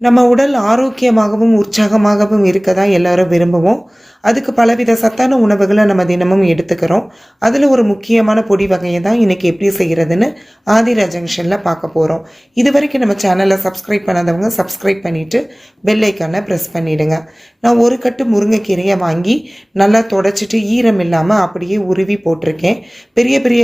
நம்ம உடல் ஆரோக்கியமாகவும் உற்சாகமாகவும் இருக்க தான் எல்லாரும் விரும்புவோம். அதுக்கு பலவித சத்தான உணவுகளை நம்ம தினமும் எடுத்துக்கிறோம். அதில் ஒரு முக்கியமான பொடி வகையை தான் இன்றைக்கி எப்படி செய்கிறதுன்னு ஆதிரா ஜங்ஷனில் பார்க்க போகிறோம் இது வரைக்கும் நம்ம சேனலை சப்ஸ்கிரைப் பண்ணாதவங்க சப்ஸ்கிரைப் பண்ணிவிட்டு பெல் ப்ரெஸ் பண்ணிவிடுங்க நான் ஒரு கட்டு முருங்கைக்கீரையை வாங்கி நல்லா தொடச்சிட்டு ஈரம் இல்லாமல் அப்படியே உருவி போட்டிருக்கேன். பெரிய பெரிய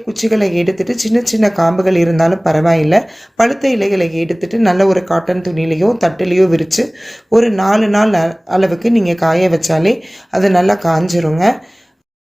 குச்சிகளை எடுத்துட்டு சின்ன சின்ன காம்புகள் இருந்தாலும் பரவாயில்லை. பழுத்த இலைகளை எடுத்துட்டு நல்ல ஒரு காட்டன் துணியிலையோ தட்டுலேயோ விரித்து ஒரு நாலு நாள் அ- அளவுக்கு நீங்கள் காய வச்சாலே அது நல்லா காஞ்சிருங்க.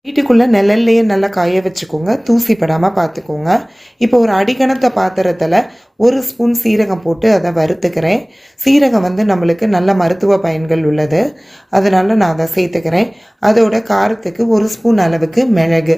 வீட்டுக்குள்ளே நிழல்லையே நல்லா காய வச்சுக்கோங்க. தூசி படாமல் பார்த்துக்கோங்க இப்போ ஒரு அடிக்கணத்தை பாத்திரத்தில் ஒரு ஸ்பூன் சீரகம் போட்டு அதை வறுத்துக்கிறேன். சீரகம் வந்து நம்மளுக்கு நல்ல மருத்துவ பயன்கள் உள்ளது. அதனால் நான் அதை சேர்த்துக்கிறேன். அதோட காரத்துக்கு ஒரு ஸ்பூன் அளவுக்கு மிளகு.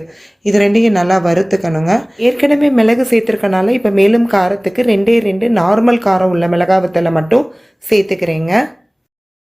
இது ரெண்டையும் நல்லா வறுத்துக்கணுங்க. ஏற்கனவே மிளகு சேர்த்துருக்கனால இப்போ மேலும் காரத்துக்கு ரெண்டே ரெண்டு நார்மல் காரம் உள்ள மிளகாவத்தில் மட்டும் சேர்த்துக்கிறேங்க.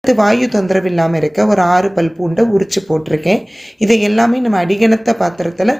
அடுத்து வாயு தொந்தரவு இல்லாமல் இருக்க ஒரு ஆறு பல் பூண்டை உரித்து போட்டிருக்கேன். இதை எல்லாமே நம்ம அடிகணத்த பாத்திரத்தில்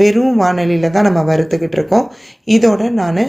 வெறும் வானொலியில் தான் நம்ம வறுத்துக்கிட்டு இருக்கோம். இதோட நான்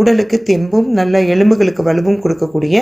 உடலுக்கு தெம்பும் நல்ல எலும்புகளுக்கு வலுவும் கொடுக்கக்கூடிய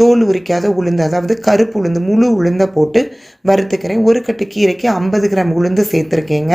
தோல் உரிக்காத உளுந்து அதாவது கருப்பு உளுந்து முழு உளுந்தை போட்டு வறுத்துக்கிறேன். ஒரு கட்டு கீரைக்கு ஐம்பது கிராம் உளுந்து சேர்த்துருக்கேங்க.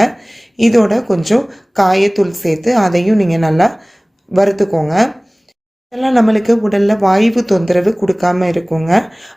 இதோட கொஞ்சம் காயத்தூள் சேர்த்து அதையும் நீங்கள் நல்லா வறுத்துக்கோங்க. இதெல்லாம் நம்மளுக்கு உடலில் வாய்வு தொந்தரவு கொடுக்காம இருக்குங்க.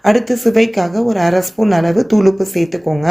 அடுத்து சுவைக்காக ஒரு அரை ஸ்பூன் அளவு தூளுப்பு சேர்த்துக்கோங்க.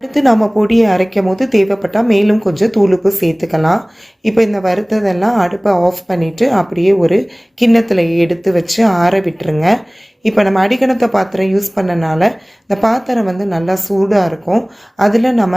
அடுத்து நம்ம பொடியை அரைக்கும் போது தேவைப்பட்டால் மேலும் கொஞ்சம் தூளுப்பு சேர்த்துக்கலாம். இப்போ இந்த வறுத்ததெல்லாம் அடுப்பை ஆஃப் பண்ணிவிட்டு அப்படியே ஒரு கிண்ணத்தில் எடுத்து வச்சு ஆற விட்டுருங்க. இப்போ நம்ம அடிக்கணத்த பாத்திரம் யூஸ் பண்ணனால இந்த பாத்திரம் வந்து நல்லா சூடாக இருக்கும். அதில் நம்ம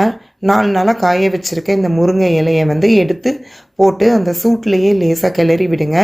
நாலு நாளாக காய வச்சுருக்க இந்த முருங்கை இலையை வந்து எடுத்து போட்டு அந்த சூட்லேயே லேசாக கிளறி விடுங்க.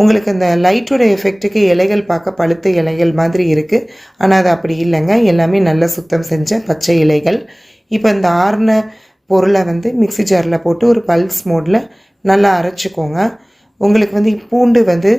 உங்களுக்கு அந்த லைட்டோட எஃபெக்ட்டுக்கு இலைகள் பார்க்க பழுத்த இலைகள் மாதிரி இருக்குது ஆனால் அது அப்படி இல்லைங்க. எல்லாமே நல்லா சுத்தம் செஞ்ச பச்சை இலைகள். இப்போ இந்த ஆறுன பொருளை வந்து மிக்ஸி ஜாரில் போட்டு ஒரு பல்ஸ் மோடில் நல்லா அரைச்சிக்கோங்க. உங்களுக்கு வந்து பூண்டு வந்து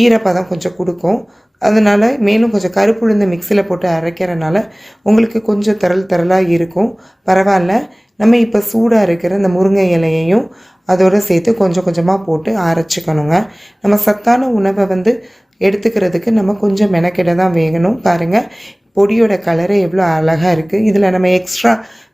ஈரப்பதம் கொஞ்சம் கொடுக்கும். அதனால் மேலும் கொஞ்சம் கருப்பு உளுந்து மிக்சியில் போட்டு அரைக்கிறனால உங்களுக்கு கொஞ்சம் திரள் திரளாக இருக்கும். பரவாயில்ல. நம்ம இப்போ சூடாக இருக்கிற இந்த முருங்கை இலையையும் அதோடு சேர்த்து கொஞ்சம் கொஞ்சமாக போட்டு அரைச்சிக்கணுங்க. நம்ம சத்தான உணவை வந்து எடுத்துக்கிறதுக்கு நம்ம கொஞ்சம் மெனக்கெட தான் வேகணும். பாருங்கள் பொடியோட கலரே எவ்வளோ அழகாக இருக்குது இதில் நம்ம எக்ஸ்ட்ரா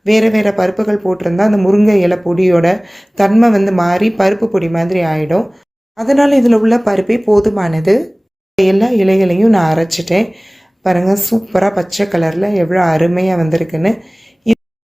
வேறு வேறு பருப்புகள் போட்டிருந்தா அந்த முருங்கை இலை பொடியோட தன்மை வந்து மாறி பருப்பு பொடி மாதிரி ஆகிடும் அதனால் இதில் உள்ள பருப்பே போதுமானது. எல்லா இலைகளையும் நான் அரைச்சிட்டேன். பாருங்கள் சூப்பராக பச்சை கலரில் எவ்வளோ அருமையாக வந்திருக்குன்னு.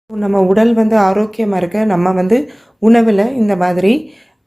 நம்ம உடல் வந்து ஆரோக்கியமாக இருக்க நம்ம வந்து உணவில் இந்த மாதிரி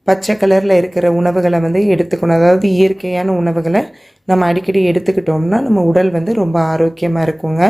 பச்சை கலரில் இருக்கிற உணவுகளை வந்து எடுத்துக்கணும். அதாவது இயற்கையான உணவுகளை நம்ம அடிக்கடி எடுத்துக்கிட்டோம்னா நம்ம உடல் வந்து ரொம்ப ஆரோக்கியமாக இருக்குங்க.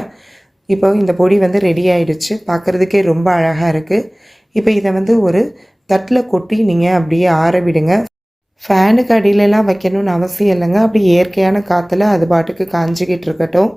இப்போ இந்த பொடி வந்து ரெடி ஆயிடுச்சு. பார்க்குறதுக்கே ரொம்ப அழகாக இருக்குது இப்போ இதை வந்து ஒரு தட்டில் கொட்டி நீங்கள் அப்படியே ஆற விடுங்க. ஃபேனுக்கு அடியிலலாம் வைக்கணும்னு அவசியம் இல்லைங்க. அப்படி இயற்கையான காற்றுல அது பாட்டுக்கு காஞ்சிக்கிட்டு இருக்கட்டும்.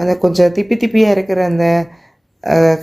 அந்த கொஞ்சம் திப்பி திப்பியாக இருக்கிற அந்த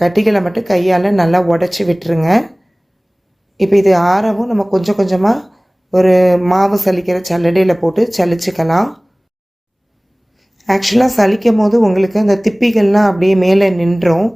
கட்டிகளை மட்டும் கையால் நல்லா உடச்சி விட்டுருங்க. இப்போ இது ஆறவும் நம்ம கொஞ்சம் கொஞ்சமாக ஒரு மாவு சலிக்கிற சல்லடையில் போட்டு சலிச்சுக்கலாம். ஆக்சுவலாக சலிக்கும் போது உங்களுக்கு அந்த திப்பிகள்லாம் அப்படியே மேலே நின்றோம்.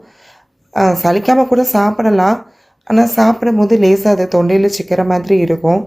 சலிக்காமல் கூட சாப்பிடலாம். ஆனால் சாப்பிடும் போது லேசாக அதை தொண்டையில் சிக்கிற மாதிரி இருக்கும்.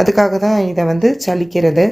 அதுக்காக தான் இதை வந்து சலிக்கிறது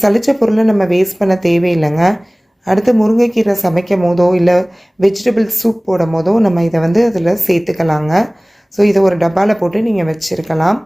சளிச்ச பொருளை நம்ம வேஸ்ட் பண்ண தேவையில்லைங்க. அடுத்து முருங்கைக்கீரை சமைக்கும் போதோ இல்லை வெஜிடபிள் சூப் போடும் போதோ நம்ம இதை வந்து அதில் சேர்த்துக்கலாங்க. ஸோ இதை ஒரு டப்பாவில் போட்டு நீங்கள் வச்சுருக்கலாம்.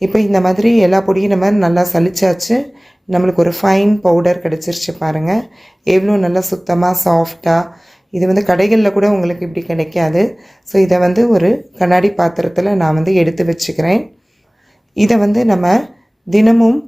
இப்போ இந்த மாதிரி எல்லா பொடியும் நம்ம நல்லா சலிச்சாச்சு நம்மளுக்கு ஒரு ஃபைன் பவுடர் கிடச்சிருச்சு பாருங்கள் எவ்வளோ நல்லா சுத்தமாக சாஃப்டாக இது வந்து கடைகளில் கூட உங்களுக்கு இப்படி கிடைக்காது. ஸோ இதை வந்து ஒரு கண்ணாடி பாத்திரத்தில் நான் வந்து எடுத்து வச்சுக்கிறேன். இதை வந்து நம்ம தினமும்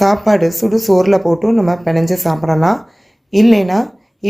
சாப்பாடு சுடு சோறில் போட்டும் நம்ம பிணைஞ்சு சாப்பிடலாம். இல்லைன்னா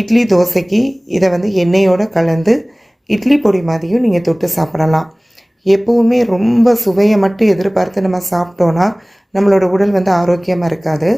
இட்லி தோசைக்கு இதை வந்து எண்ணெயோடு கலந்து இட்லி பொடி மாதிரியும் நீங்கள் தொட்டு சாப்பிடலாம். எப்போவுமே ரொம்ப சுவையை மட்டும் எதிர்பார்த்து நம்ம சாப்பிட்டோன்னா நம்மளோட உடல் வந்து ஆரோக்கியமாக இருக்காது.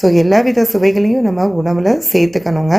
ஸோ எல்லா வித சுவைகளையும் நம்ம உணவில் சேர்த்துக்கணுங்க.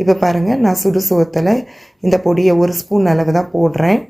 இப்போ பாருங்கள் நான் சுடு சோத்தில் இந்த பொடியை ஒரு ஸ்பூன் அளவு தான் போடுறேன்.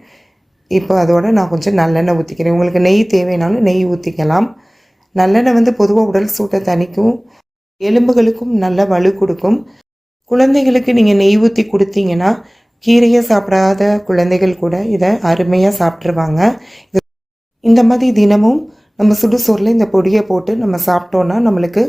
இப்போ அதோட நான் கொஞ்சம் நல்லெண்ணெய் ஊற்றிக்கிறேன் உங்களுக்கு நெய் தேவைனாலும் நெய் ஊற்றிக்கலாம் நல்லெண்ணெய் வந்து பொதுவாக உடல் சூட்டை தணிக்கும். எலும்புகளுக்கும் நல்ல வலு கொடுக்கும். குழந்தைகளுக்கு நீங்கள் நெய் ஊற்றி கொடுத்தீங்கன்னா கீரையை சாப்பிடாத குழந்தைகள் கூட இதை அருமையாக சாப்பிட்ருவாங்க இது- இந்த மாதிரி தினமும் நம்ம சுடுசோரில் இந்த பொடியை போட்டு நம்ம சாப்பிட்டோன்னா நம்மளுக்கு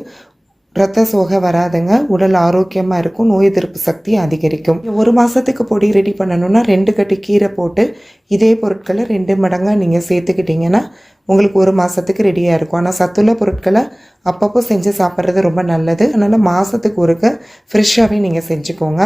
ரத்த சோகை வராதுங்க. உடல் ஆரோக்கியமாக இருக்கும். நோய் எதிர்ப்பு சக்தி அதிகரிக்கும். ஒரு மாதத்துக்கு பொடி ரெடி பண்ணணும்னா ரெண்டு கட்டி கீரை போட்டு இதே பொருட்களை ரெண்டு மடங்காக நீங்கள் சேர்த்துக்கிட்டிங்கன்னா உங்களுக்கு ஒரு மாதத்துக்கு ரெடியாக இருக்கும். ஆனால் சத்துள்ள பொருட்களை அப்பப்போ செஞ்சு சாப்பிட்றது ரொம்ப நல்லது. அதனால் மாதத்துக்கு ஒருக்க ஃப்ரெஷ்ஷாகவே நீங்கள் செஞ்சுக்கோங்க.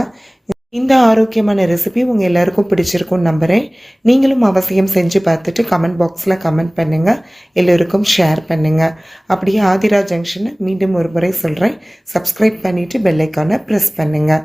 இந்த ஆரோக்கியமான ரெசிபி உங்கள் எல்லாருக்கும் பிடிச்சிருக்கும்னு நம்புகிறேன் நீங்களும் அவசியம் செஞ்சு பார்த்துட்டு கமெண்ட் பாக்ஸில் கமெண்ட் பண்ணுங்கள் எல்லோருக்கும் ஷேர் பண்ணுங்கள் அப்படியே ஆதிரா ஜங்ஷனை மீண்டும் ஒரு முறை சொல்கிறேன் சப்ஸ்கிரைப் பண்ணிவிட்டு பெல்லைக்கானை ப்ரெஸ் பண்ணுங்கள்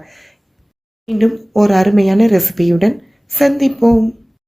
மீண்டும் ஒரு அருமையான ரெசிபியுடன் சந்திப்போம்.